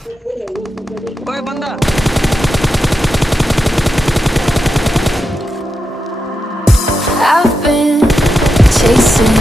कोई बंदा I've been chasing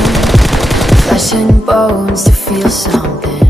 flesh and bones to feel something.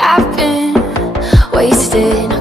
I've been wasting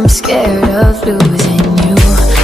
I'm scared of losing you.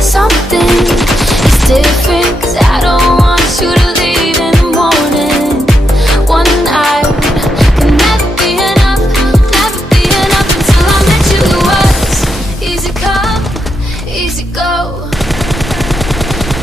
Something is different, cause I don't want you to leave in the morning. One night can never be enough, never be enough until I met you. It was easy come, easy go.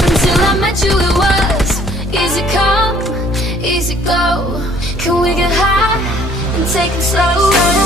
Until I met you, it was easy come, easy go. Can we get high and take it slow?